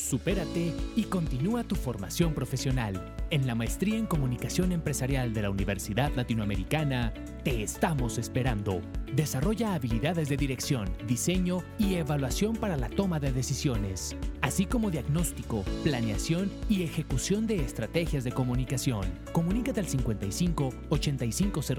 Supérate y continúa tu formación profesional. En la maestría en comunicación empresarial de la Universidad Latinoamericana, te estamos esperando. Desarrolla habilidades de dirección, diseño y evaluación para la toma de decisiones, así como diagnóstico, planeación y ejecución de estrategias de comunicación. Comunícate al 55 8500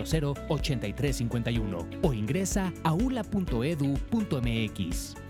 8351 o ingresa a ula.edu.mx.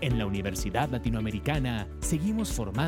En la Universidad Latinoamericana seguimos formando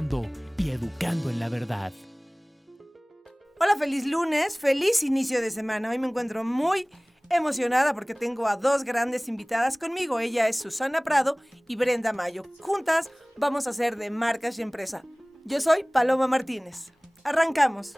y educando en la verdad. Hola, feliz lunes, feliz inicio de semana. Hoy me encuentro muy emocionada porque tengo a dos grandes invitadas conmigo. Ella es Susana Prado y Brenda Mayo. Juntas vamos a hacer de marcas y empresa. Yo soy Paloma Martínez. Arrancamos.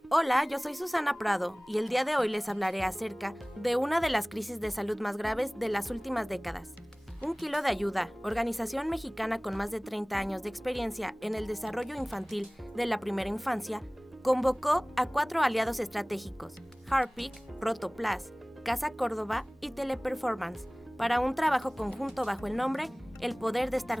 Hola, yo soy Susana Prado y el día de hoy les hablaré acerca de una de las crisis de salud más graves de las últimas décadas. Un kilo de ayuda, organización mexicana con más de 30 años de experiencia en el desarrollo infantil de la primera infancia, convocó a cuatro aliados estratégicos, Harpic, Rotoplas, Casa Córdoba y Teleperformance, para un trabajo conjunto bajo el nombre El Poder de Estar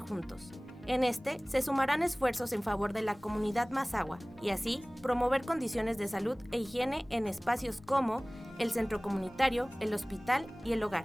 Juntos. En este se sumarán esfuerzos en favor de la comunidad Mazagua y así promover condiciones de salud e higiene en espacios como el centro comunitario, el hospital y el hogar.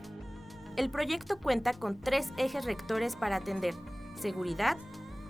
El proyecto cuenta con tres ejes rectores para atender seguridad,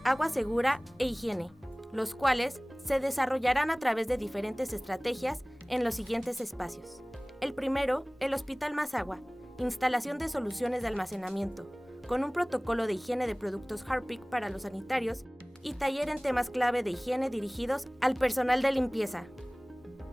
agua segura e higiene, los cuales se desarrollarán a través de diferentes estrategias en los siguientes espacios. El primero, el Hospital Mazagua, instalación de soluciones de almacenamiento, con un protocolo de higiene de productos Harpic para los sanitarios y taller en temas clave de higiene dirigidos al personal de limpieza.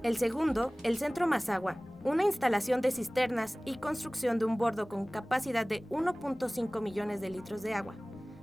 El segundo, el Centro Mazagua, una instalación de cisternas y construcción de un bordo con capacidad de 1.5 millones de litros de agua,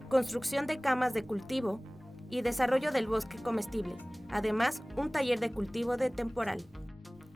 construcción de camas de cultivo y desarrollo del bosque comestible, además un taller de cultivo de temporal.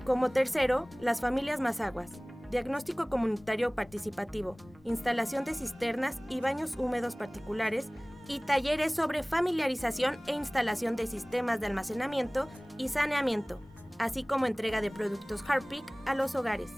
Como tercero, las familias Mazaguas, diagnóstico comunitario participativo, instalación de cisternas y baños húmedos particulares y talleres sobre familiarización e instalación de sistemas de almacenamiento y saneamiento, así como entrega de productos Harpic a los hogares.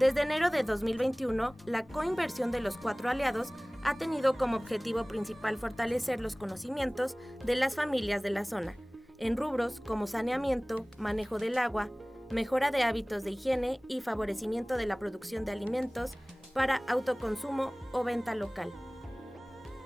Desde enero de 2021, la coinversión de los cuatro aliados ha tenido como objetivo principal fortalecer los conocimientos de las familias de la zona, en rubros como saneamiento, manejo del agua, mejora de hábitos de higiene y favorecimiento de la producción de alimentos para autoconsumo o venta local.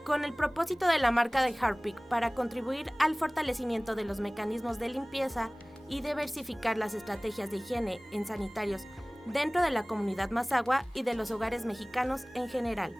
Con el propósito de la marca de Harpic para contribuir al fortalecimiento de los mecanismos de limpieza y diversificar las estrategias de higiene en sanitarios dentro de la comunidad Mazagua y de los hogares mexicanos en general.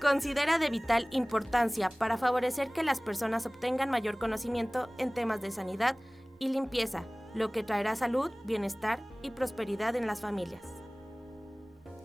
Considera de vital importancia para favorecer que las personas obtengan mayor conocimiento en temas de sanidad y limpieza, lo que traerá salud, bienestar y prosperidad en las familias.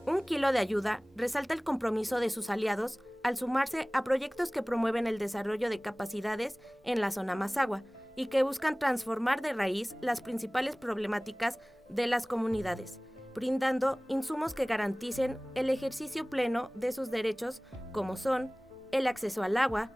Un kilo de ayuda resalta el compromiso de sus aliados al sumarse a proyectos que promueven el desarrollo de capacidades en la zona Mazagua y que buscan transformar de raíz las principales problemáticas de las comunidades, brindando insumos que garanticen el ejercicio pleno de sus derechos como son el acceso al agua,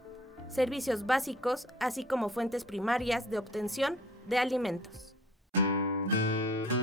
servicios básicos, así como fuentes primarias de obtención de alimentos.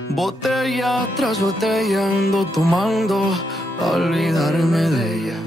Botella tras botella ando tomando pa' olvidarme de ella.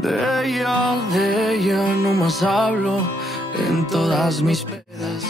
De ella, de ella no más hablo en todas mis pedas.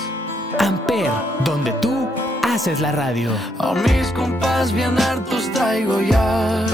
Amper, donde tú haces la radio. A mis compas bien hartos traigo ya.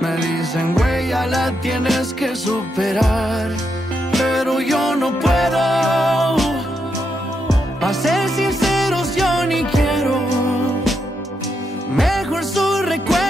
Me dicen, güey, ya la tienes que superar. Pero yo no puedo. A ser sinceros, yo ni quiero. Mejor su recuerdo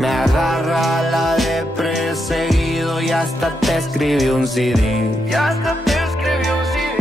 Me agarra la de seguido y hasta te escribí un CD. Y hasta te escribí un CD.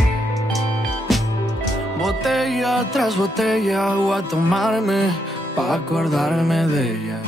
Botella tras botella voy a tomarme pa' acordarme de ella.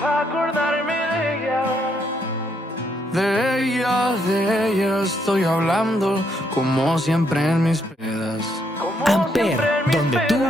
Pa' acordarme de ella. De ella, de ella estoy hablando como siempre en mis pedas. Amper, donde tú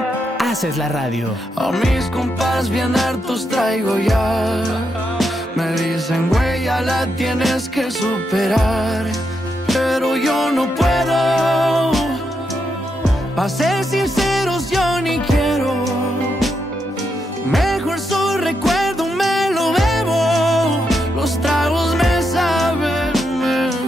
haces la radio. A mis compas bien hartos traigo ya. Me dicen, güey, ya la tienes que superar. Pero yo no puedo. Pa' ser sinceros,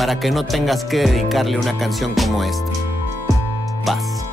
para que no tengas que dedicarle una canción como esta. Paz.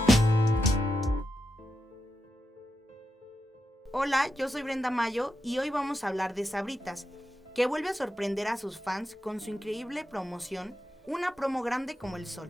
Hola, yo soy Brenda Mayo y hoy vamos a hablar de Sabritas, que vuelve a sorprender a sus fans con su increíble promoción, una promo grande como el sol,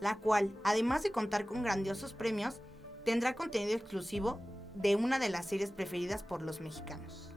la cual, además de contar con grandiosos premios, tendrá contenido exclusivo de una de las series preferidas por los mexicanos.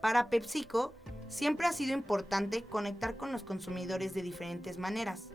Para PepsiCo, siempre ha sido importante conectar con los consumidores de diferentes maneras.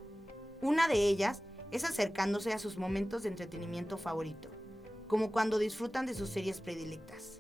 Una de ellas es acercándose a sus momentos de entretenimiento favorito como cuando disfrutan de sus series predilectas.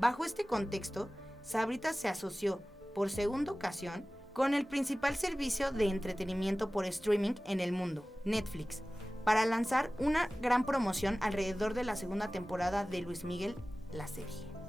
Bajo este contexto, Sabritas se asoció, por segunda ocasión, con el principal servicio de entretenimiento por streaming en el mundo, Netflix, para lanzar una gran promoción alrededor de la segunda temporada de Luis Miguel, la serie.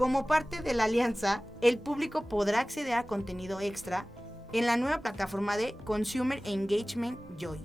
Como parte de la alianza, el público podrá acceder a contenido extra en la nueva plataforma de Consumer Engagement Joy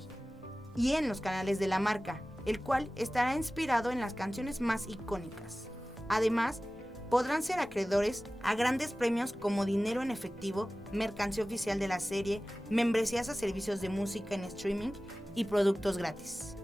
y en los canales de la marca, el cual estará inspirado en las canciones más icónicas. Además, podrán ser acreedores a grandes premios como dinero en efectivo, mercancía oficial de la serie, membresías a servicios de música en streaming y productos gratis.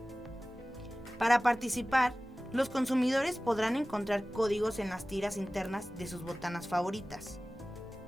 Para participar, los consumidores podrán encontrar códigos en las tiras internas de sus botanas favoritas.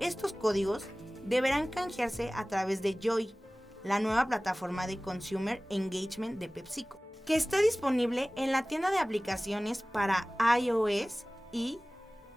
Estos códigos deberán canjearse a través de Joy, la nueva plataforma de Consumer Engagement de PepsiCo que está disponible en la tienda de aplicaciones para iOS y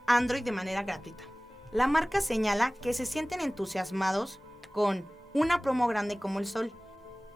Android de manera gratuita. La marca señala que se sienten entusiasmados con una promo grande como el sol.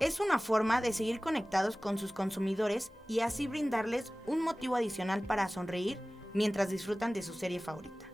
Es una forma de seguir conectados con sus consumidores y así brindarles un motivo adicional para sonreír mientras disfrutan de su serie favorita.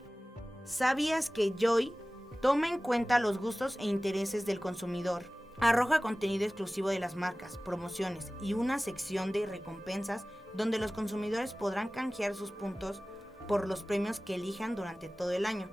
¿Sabías que Joy toma en cuenta los gustos e intereses del consumidor Arroja contenido exclusivo de las marcas, promociones y una sección de recompensas donde los consumidores podrán canjear sus puntos por los premios que elijan durante todo el año.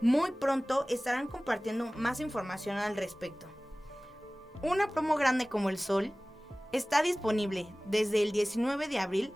Muy pronto estarán compartiendo más información al respecto. Una promo grande como el Sol está disponible desde el 19 de abril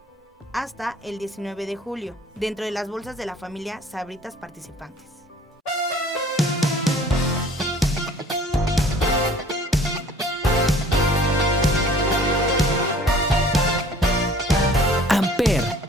hasta el 19 de julio dentro de las bolsas de la familia Sabritas participantes.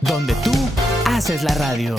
donde tú haces la radio.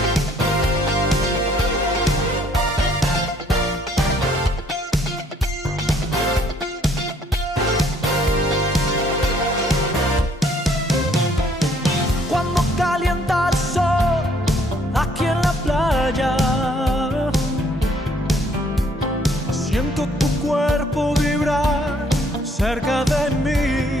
cerca de mí.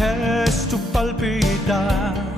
Es tu palpitar.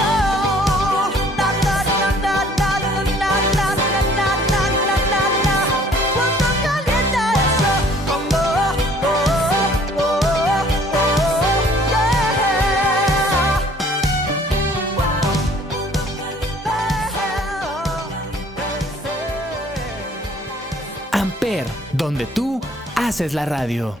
Haces la radio.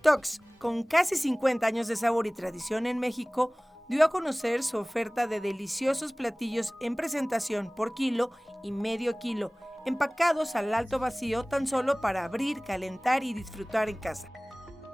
Tox, con casi 50 años de sabor y tradición en México, dio a conocer su oferta de deliciosos platillos en presentación por kilo y medio kilo, empacados al alto vacío tan solo para abrir, calentar y disfrutar en casa.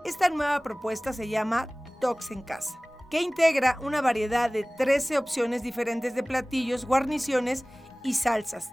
Esta nueva propuesta se llama Tox en casa, que integra una variedad de 13 opciones diferentes de platillos, guarniciones y salsas,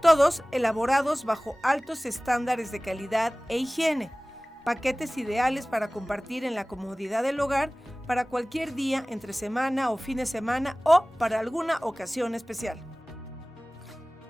todos elaborados bajo altos estándares de calidad e higiene paquetes ideales para compartir en la comodidad del hogar para cualquier día entre semana o fin de semana o para alguna ocasión especial.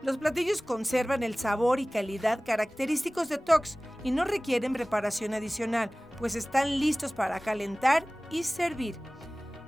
Los platillos conservan el sabor y calidad característicos de Tox y no requieren preparación adicional, pues están listos para calentar y servir.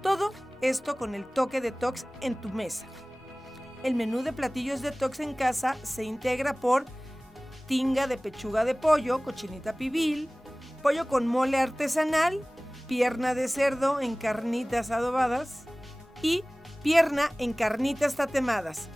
Todo esto con el toque de Tox en tu mesa. El menú de platillos de Tox en casa se integra por tinga de pechuga de pollo, cochinita pibil, pollo con mole artesanal, pierna de cerdo en carnitas adobadas y pierna en carnitas tatemadas.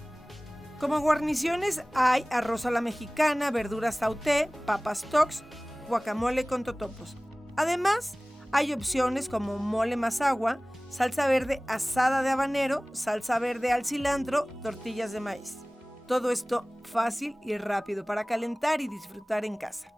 Como guarniciones hay arroz a la mexicana, verduras sauté, papas tox, guacamole con totopos. Además, hay opciones como mole más agua, salsa verde asada de habanero, salsa verde al cilantro, tortillas de maíz. Todo esto fácil y rápido para calentar y disfrutar en casa.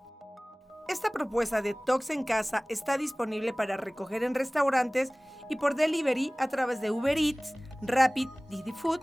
Esta propuesta de Tox en casa está disponible para recoger en restaurantes y por delivery a través de Uber Eats, Rapid, Didi Food,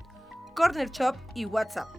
Corner Shop y WhatsApp.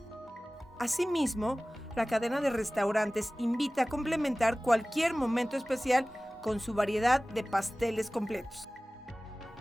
Asimismo, la cadena de restaurantes invita a complementar cualquier momento especial con su variedad de pasteles completos.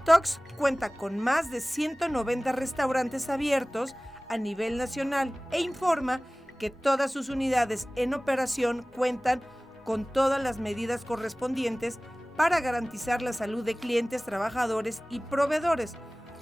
Tox cuenta con más de 190 restaurantes abiertos a nivel nacional e informa que todas sus unidades en operación cuentan con todas las medidas correspondientes para garantizar la salud de clientes, trabajadores y proveedores,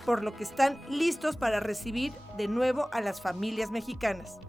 por lo que están listos para recibir de nuevo a las familias mexicanas.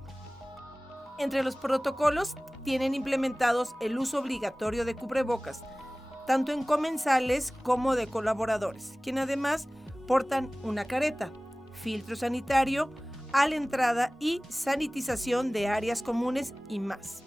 Entre los protocolos tienen implementados el uso obligatorio de cubrebocas, tanto en comensales como de colaboradores, quien además portan una careta, filtro sanitario a la entrada y sanitización de áreas comunes y más.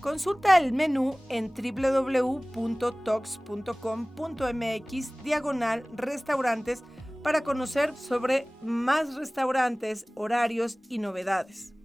Consulta el menú en www.tox.com.mx diagonal restaurantes para conocer sobre más restaurantes, horarios y novedades.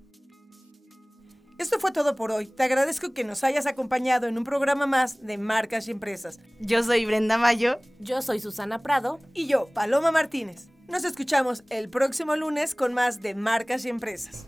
Esto fue todo por hoy. Te agradezco que nos hayas acompañado en un programa más de Marcas y Empresas. Yo soy Brenda Mayo. Yo soy Susana Prado. Y yo, Paloma Martínez. Nos escuchamos el próximo lunes con más de Marcas y Empresas.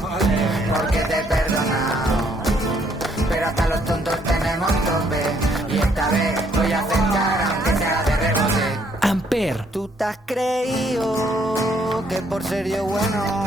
esta vez voy a acertar aunque sea de rebote. Amper, Tú te has creído que por ser yo bueno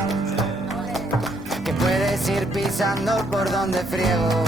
Que puedes ir pisando por donde friego.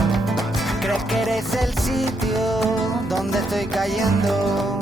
Crees que eres el sitio donde estoy cayendo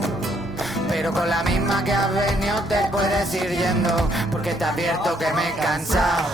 Pero con la misma que has venido te puedes ir yendo Porque te advierto que me he cansado.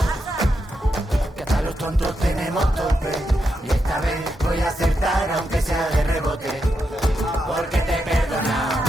Que hasta los tontos tenemos tope Y esta vez voy a acertar aunque sea de rebote Porque te he perdonado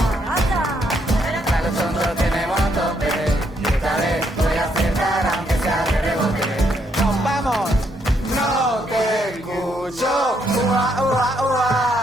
a los tontos tenemos tope esta vez voy a acertar aunque sea de rebote ¡Nos vamos! No te escucho ¡Ua, ua, ua!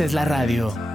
Haces la radio.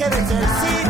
Que eres el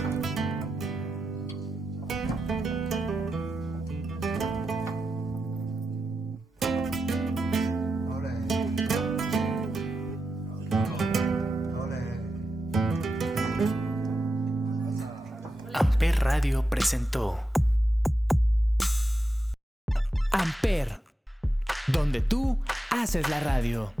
Haces la radio.